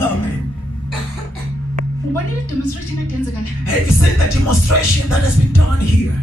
Amen. ubonile i-demonstration edenzeka Have you seen the demonstration that has been done here?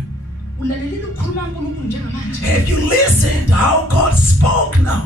ulalelile ukukhuluma kankulunkulu njengamanje Have you listened how God spoke now?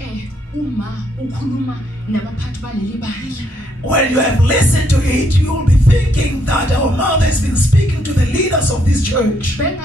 Eh uma ukhuluma nabaphathi baleli bandla When you have listened to it, you'll be thinking that our mother has been speaking to the leaders of this church. eh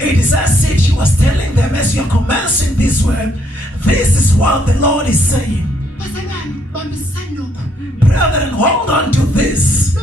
It is as if she was telling them as you are commencing this work, this is what the Lord is saying. bazalwane bambisani lokho Brethren, hold on to this.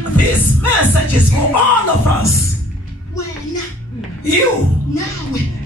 This message is for all of us. You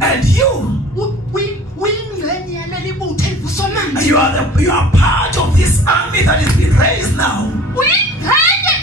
and you. u- uyi- uyingxenye yaleli butho elivusomanje You are the, you are part of this army that is being raised now. uyingxenye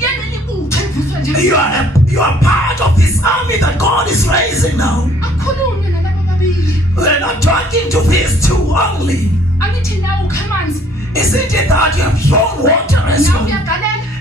yaleli butho elivuswa nje You are a, you are part of this army that God is raising now. akhulunywe nalaba babili We're not talking to these two only. angithi nawe ukha amanzi Isn't it that you have thrown water as well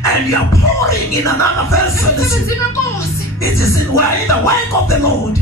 and you are pouring in another vessel? as well? emsebenzini wenkosi It is in, in the work of the Lord.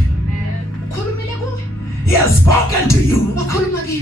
He has spoken to you.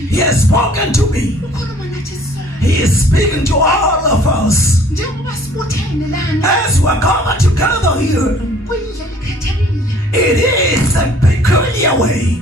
He has spoken to me. ukhuluma nathi sonke He is speaking to all of us. njengoba sibuthene lana As we are gathered together here, it is a peculiar way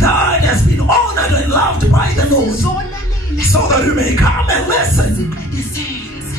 that has been honored and loved by the Lord. So that we may come and listen.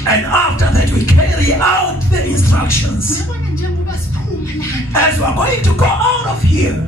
And after that, we carry out the instructions. uyabona njengoba siphuma lana As we are going to go out of here,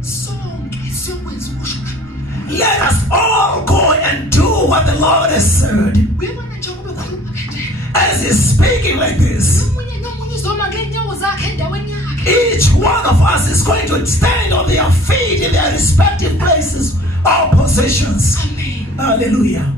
sonke siyokwenza ukusho kakhulu let us all go and do what the Lord has said. uyabona njengoba ekhuluma kanje As He's speaking like this, omunye nomunye uzoma ngeenyawo zakhe endaweni yakhe each one of us is going to stand on their feet in their respective places or positions. amen Hallelujah.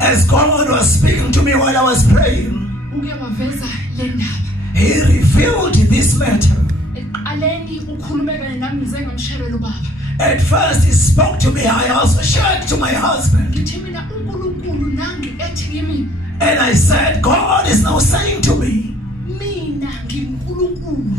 As God was speaking to me while I was praying, uke waveza le ndaba He revealed this matter. ekuqaleni ukhulume kanye nami ngize ngamshelela ubaba At first, He spoke to me. I also shared to my husband. ngithi mina unkulunkulu nangi ethi kimi And I said, God is now saying to me,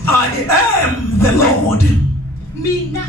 I am the Lord. mina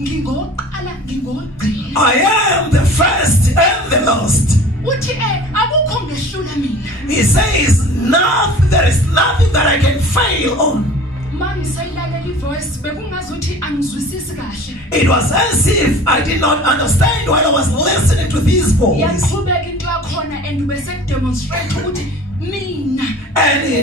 ngingoqala ngingogcina I am the first and the last. Eh akukho ngehlula mina He says, nothing, there is nothing that I can fail on. ma ngisayilalela ivoice bekungazuthi angizwisisi kahle It was as if I did not understand while I was listening to this voice. yaqhubeka into yakhona and ubesekudemonstrate ukuthi mina And he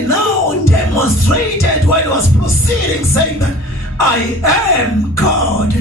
now demonstrated he was proceeding, saying that I am God.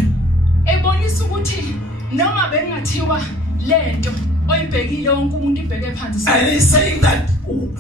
Ebonisa ukuthi noma bengathiwa lento oyibhekile wonke umuntu ibheke phansi. And he's saying that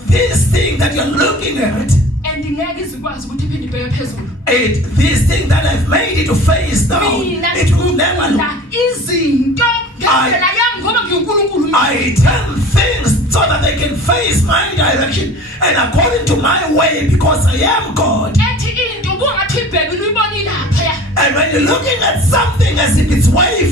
this thing that you're looking at, and ngeke izikwazi ukuthi iphinde ibheke phezulu. it, this thing that I've made it to face down, it will never izinto ngendlela yami ngoba ngiwunkulunkulu I turn things so that they can face my direction. And according to my way because I am God. ethi into ubungathi uyibhekile uyibonile laphaya And when you're looking at something as if it's way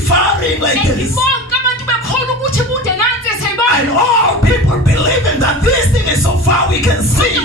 faring like this, all people believing that this thing is so far we can see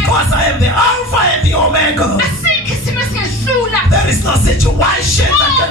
because I am the Alpha and the Omega. asikho isimo esingehlula There is no situation that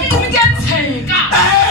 can go.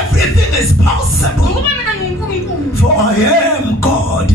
Everything is possible ngokuba mina ngiwunkulunkulu for I am God.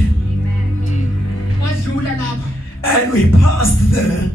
And we passed there.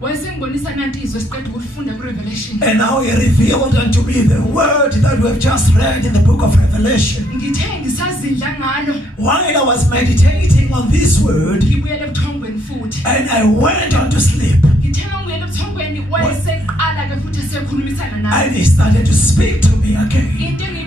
Wayesengibonisa nanti izwe siqeda ukulifunda kwi-revelation And now he revealed unto me the word that we have just read in the book of Revelation. ngithe ngisazidla ngalo. While I was meditating on this word, ngibuyele ebuthongweni futhi. and I went on to sleep, ngithe uma ngibuyele ebuthongweni wayeseqala-ke futhi esekhulumisana nami and he started to speak to me again.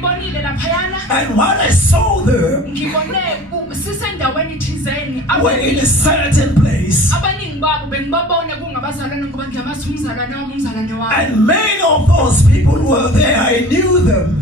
Into engiyibonile laphayana And what I saw there, ngibone u- sisendaweni thizeni we're in a certain place, abaningi babo bengibabone kungabazalwane ngoba ngiyamazi umzalwane wami umzalwane wami and many of those people were there. I knew them.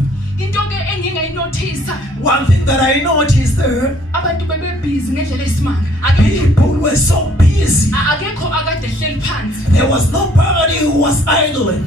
One thing that I noticed there, abantu bebebhizi ngendlela esimanga akekho people were so busy. a- akekho akade ehleli phansi There was nobody who was idling.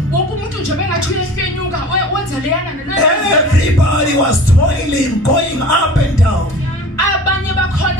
Everybody was toiling, going up and down. abanye ukwakha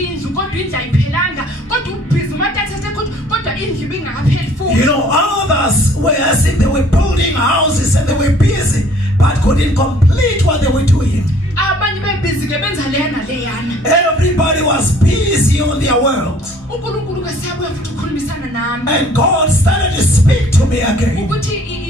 indlu kodwa indlu ayiphelanga kodwa ubhizi umatathethe kodwa indlu ibingakapheli You know, others were as if they were building houses and they were busy, but couldn't complete what they were doing. abanye bebhizi-ke benza leya naleyana Everybody was busy on their world. unkulunkulu ke siyabuya futhi ukhulumisana nami And God started to speak to me again. ukuthi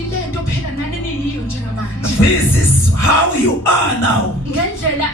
This is how you are now. ngendlela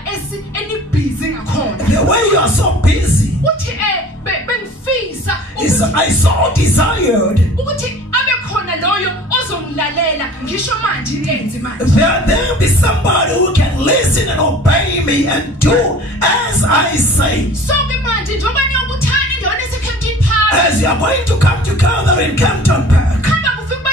enibhizi ngakhona. The way you are so busy. Uthi eh, bengifisa is I so desired. Ukuthi abe khona loyo ozongilalela ngisho manje ingenzi manje. That there be somebody who can listen and obey me and do as I say. so-ke manje njengoba niyokuthana indaweni esecampton park As you are going to come together in Kempton Park,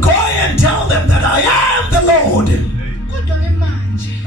go and tell them that I am the Lord.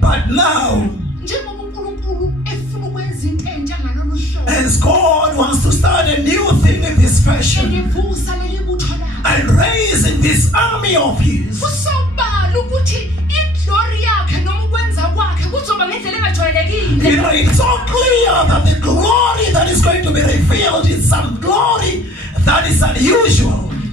But now, njengoba unkulunkulu efuna ukwenza into entsha ngalolu hlobo as God wants to start a new thing in this fashion elivusa leli butho and raising this army of His, kusobala ukuthi iglori yakhe noma ukwenza kwakhe kuzoba ngendlela engajwayelekile you know, it's so clear that the glory that is going to be revealed is some glory that is unusual.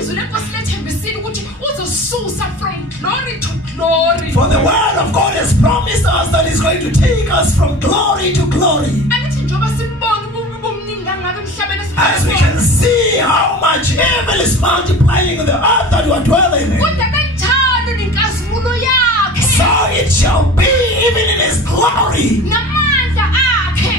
Izwi lenkosi lethembisile ukuthi uzosusa from glory to glory. For the word of God has promised us that He's going to take us from glory to glory. angithi njengoba simbona ububi bomningi kangaka emhlabeni As we can see how much evil is multiplying in the earth that you are dwelling in. kodwa kanjalo nenkazimulo yakhe. So it shall be even in His glory. Namandla akhe.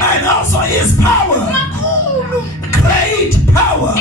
And also His power, makhulu. Great power.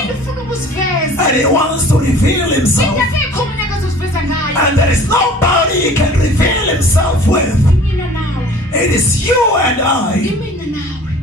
And He wants to reveal Himself. into akekho umneka azoziveza ngayo And there is nobody He can reveal Himself with. It is you and I.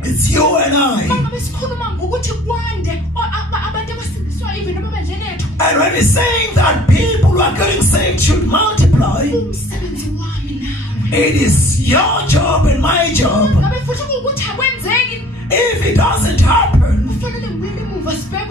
It's you and I. mangabe sikhuluma ngokuthi kwande o- aba- abantu abasindiswa even emabandleni ethu And when we're saying that people who are getting saved should multiply, umsebenzi wami nawe it is your job and my job. ngabe futhi kuwukuthi akwenzeki If it doesn't happen,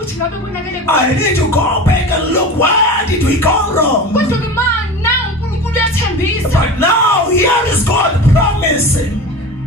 I need to go back and look where did we go wrong. kodwa-ke manje na unkulunkulu uyathembisa. But now here is God promising.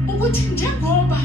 Ukuthi njengoba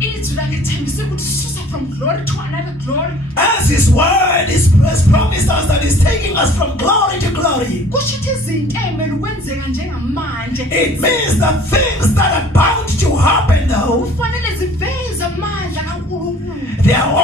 izwi lakhe thembise ukuthi susa from glory to another glory as His word is, has promised us that He's taking us from glory to glory. kusho ukuthi izinto ey'mele ukwenzeka njengamanje. It means that things that are bound to happen now, kufanele ziveze amandla kankulunkulu. they are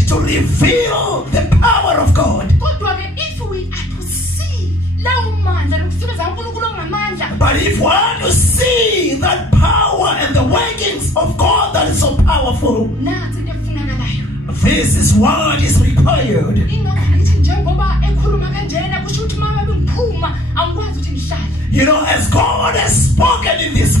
to reveal the power of God. kodwa-ke if we are to see lawo mandla nokusebenza kankulunkulu ongamandla But if we want to see that power and the workings of God that is so powerful, nansi into efunakalayo this is what is required. ingakho ngithi njengoba ekhuluma kanjena kusho ukuthi uma ngabe ngiphuma angikwazi ukuthi ngihlale You know, as God has spoken in this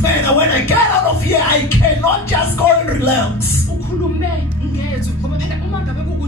manner, when I get out of here, I cannot just go and relax.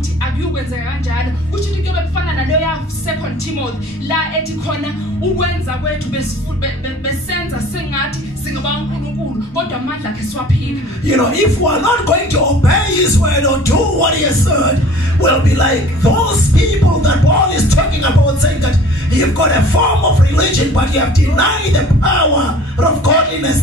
Kukuthi akuyokwenzeka kanjalo kusho ukuthi kuyobe kufana naleyo ya second timothy la ethi khona ukwenza kwethu besifu- be- be- besenza sengathi singabankulunkulu kodwa amandla akhe siwaphile You know, if we are not going to obey His word or do what He has said, we'll be like those people that Paul is talking about, saying that you've got a form of religion, but you have denied the power of godliness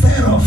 thereof.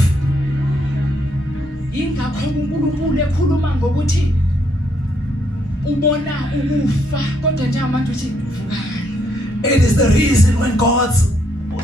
It is the reason when God's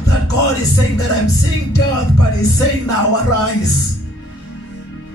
that God is saying that I'm seeing death, but He's saying now arise.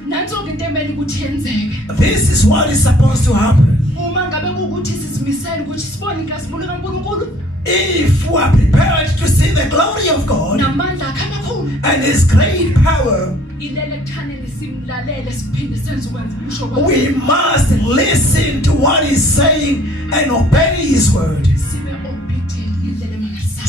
nanso-ke into emele ukuthi yenzeke This is what is supposed to happen. uma ngabe kukuthi sizimisele ukuthi sibone inkazimulo kankulunkulu If we are prepared to see the glory of God namandla akhe amakhulu and His great power, ilele kuthanele simlalele siphinde senze ukwenza ukusho kwakhe we must listen to what He's saying and obey His word. sibe obedient ngendlela emangasani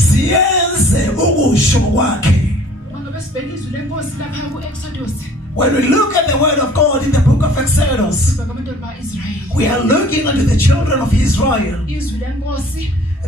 Siyenze ukusho kwakhe. mangabe sibheke izwi lenkosi lapha ku-exodus When we look at the word of God in the book of Exodus, sibheke abantwana ba-israyeli we are looking unto the children of Israel.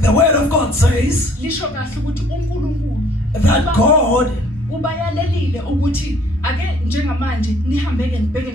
The word of God says lisho kahle ukuthi unkulunkulu that God ubayalelile ukuthi ake njengamanje nihambeke nibheke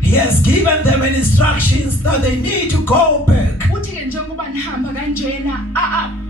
He has given them instructions that they need to go back. uthi-ke njengoba nihamba kanjena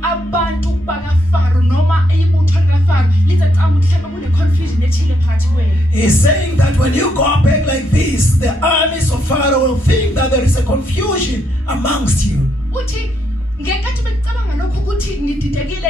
abantu bakafaro noma ibutho likafaro hlambe kune-confusion ethile phakathi kwenu He's saying that when you go back like this, the armies of Pharaoh will think that there is a confusion amongst you. uthi ngenkathi becabanga ukuthi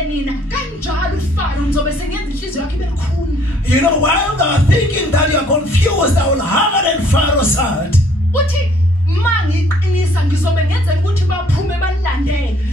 nina kanjalo ufaro ngizobe sengenza inhliziyo ibe lukhuni You know, while they are thinking that you are confused, I will hammer in Pharaoh's heart. uthi ma ngiqinisa ngizobe ngenzela ukuthi baphume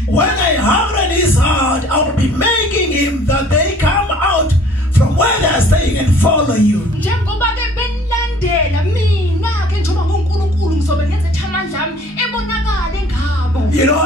When I hammer his heart, I will be making him that they come out from where they are staying and follow you. njengoba-ke benilandela mina-ke njengoba ngonkulunkulu ngizobe ngenza ethi amandla ami ebonakale ngabo You know,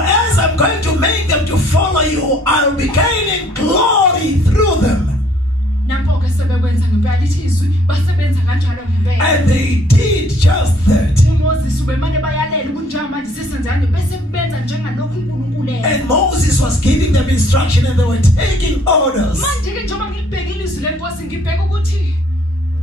make them to follow you, I'll be gaining glory through them. nampo-ke sebekwenza ngempela lithi izwi basebenza kanjalo ngempela And they did just that. umoses ubemane bayalela ukuthi njengamanje sisenzani bese benza njengalokhu unkulunkulu enza And Moses was giving them instruction and they were taking orders. manje-ke njengoba ngilibhekile izwi lenkosi ngibheka ukuthi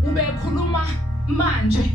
ubekhuluma manje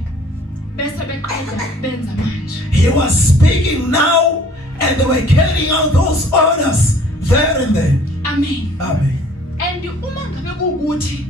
bese beqeda benza manje He was speaking now and they were carrying out those orders there and then. amen Amen. and uma ngabe kuwukuthi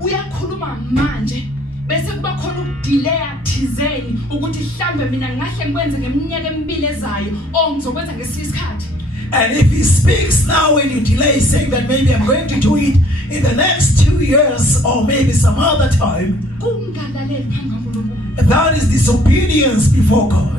uyakhuluma manje bese kuba khona ukudileya thizeni ukuthi mhlambe mina ngahle ngikwenze ngeminyaka emibili ezayo or ngizokwenza ngesinye isikhathi And if he speaks now when you delay, saying that maybe I'm going to do it in the next two years or maybe some other time, kungalaleli phambi kankulunkulu that is disobedience before God.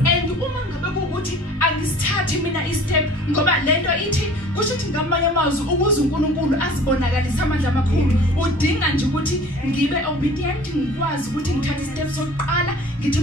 Angisithathi mina istep ngoba lento ithi kusho ukuthi ngamanye amazwi ukuze unkulunkulu azibonakalise amandla amakhulu udinga nje ukuthi ngibe obedient ngikwazi ukuthi ngithathe istep sokuqala ngithi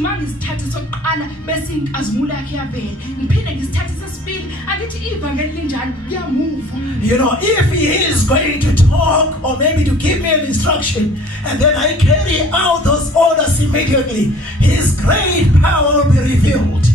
sokuqala bese inkazimulo yakhe yavela ngiphinde ngisithathe sesibili akithi ivangeli linjalo kuyamuva You know, if he is going to talk or maybe to give me an instruction and then I carry out those orders immediately, his great power will be revealed.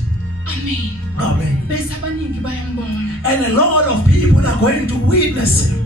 amen Amen. Bese abaningi bayambona And a lot of people are going to witness him.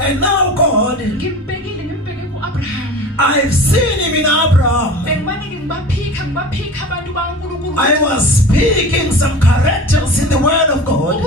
And now, God, ngimbekile ngimbeke ku-abraham I've seen him in Abraham. bengibanike ngibaphikha ngibaphikha abantu bakankulunkulu I was speaking some characters in the Word of God.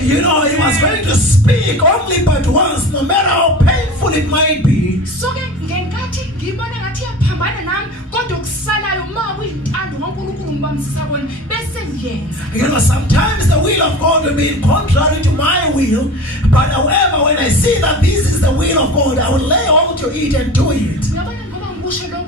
You know, he was going to speak only but once, no matter how painful it might be. so-ke ngenkathi ngibona ngathi iyaphambana nami kodwa okusalayo ma kuyintando kankulunkulu ngibambisisa kona bese ngiyenza You know, sometimes the will of God will be contrary to my will, but however, when I see that this is the will of God, I will lay hold to it and do it. uyabona ngoba ngikusho lokhu omunye nomunye njengoba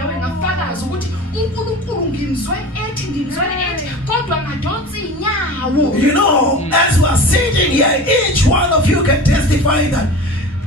hlelile endaweni ngafakazi ukuthi unkulunkulu ngimzwe ethi ngimzwe ethi kodwa ngadonsa iy'nyawo You know, as we are sitting here, each one of you can testify that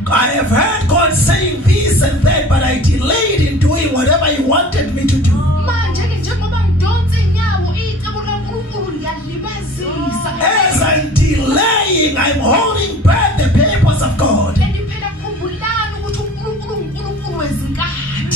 I have heard God saying this and that, but I delayed in doing whatever He wanted me to do. manje-ke njengoba ngidonsa iy'nyawo icebo likankulunkulu liyalibazisa As I'm delaying, I'm holding back the purpose of God.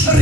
and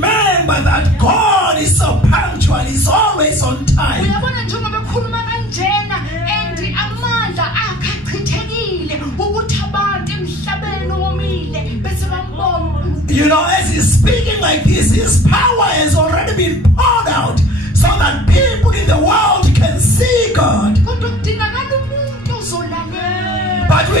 phela khumbulani ukuthi unkulunkulu ngunkulunkulu wezinkathi Remember that God is so punctual, He's always on time. uyabona njengoba ekhuluma kanjena and amandla akhe achithekile ukuthi abantu emhlabeni womile bese bambona uNkulunkulu. You know, as He's speaking like this, His power has already been poured out so that people in the world can see God. kodwa kudingakala umuntu ozolalela But we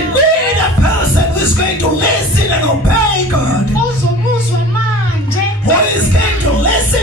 need a person who is going to listen and obey God,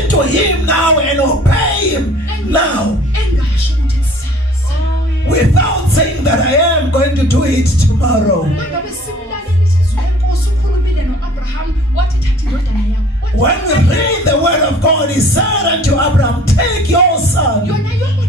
listen to Him now and obey Him now. engasho ukuthi kusasa without saying that I am going to do it tomorrow. mangabe simlalele isizwe lenkosi ukhulumile no-abraham wathi thatha indodana yakho Wathi, When we read the word of God, He said unto Abraham, Take your son, yona yodwa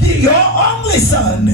the- your only son,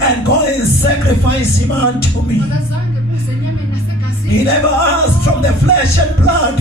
and go and sacrifice him unto me. akazange buze enyameni He never asked from the flesh and blood.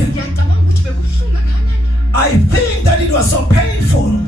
I think that it was so painful,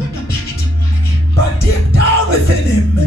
but deep down within him,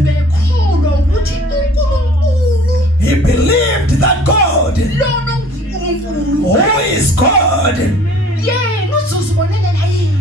he believed that God, who is God,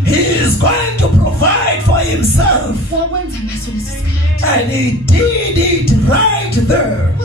He is going to provide for Himself. And He did it right there.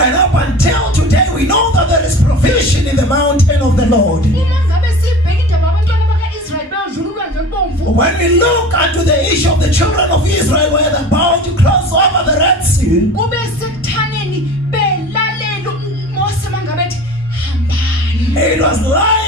And up until today, we know that there is provision in the mountain of the Lord. uma ngabe sibheka indaba abantwana baka-israyeli beyodlula ulwandle olubomvu When we look unto the issue of the children of Israel where they're about to cross over the Red Sea, kube sekuthaneni belalela uMose mangabethi hambani it was them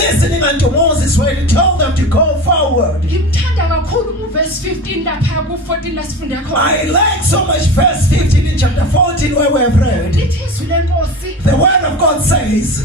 listening unto Moses when he told them to go forward. ngimthanda kakhulu uverse 15 lapha ku14 lasifunde khona I like so much verse 15 in chapter 14 where we have read. lithi izwi lenkosi The word of God says,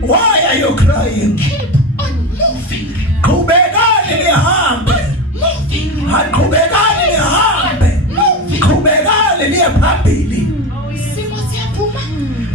Why are you crying? keep on moving Qhubekani nihambe. moving Qhubekani nihambe. moving Qhubekani niye phambili. Mm. Oh, isimo siyavuma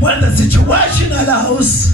When the situation allows,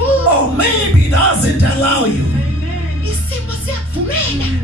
or maybe doesn't allow you,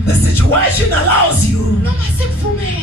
the situation allows you,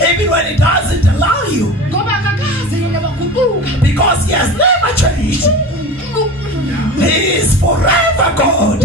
even when it doesn't allow you, ngoba akakaze yena waguquka because He has never changed. He is forever God.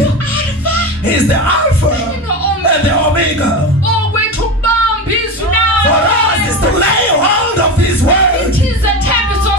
He is the Alpha and the Omega. owethu ukubamba izwi For us is to lay hold of His word. Thize thembiso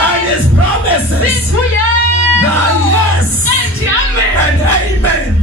and His promises. That yes. And amen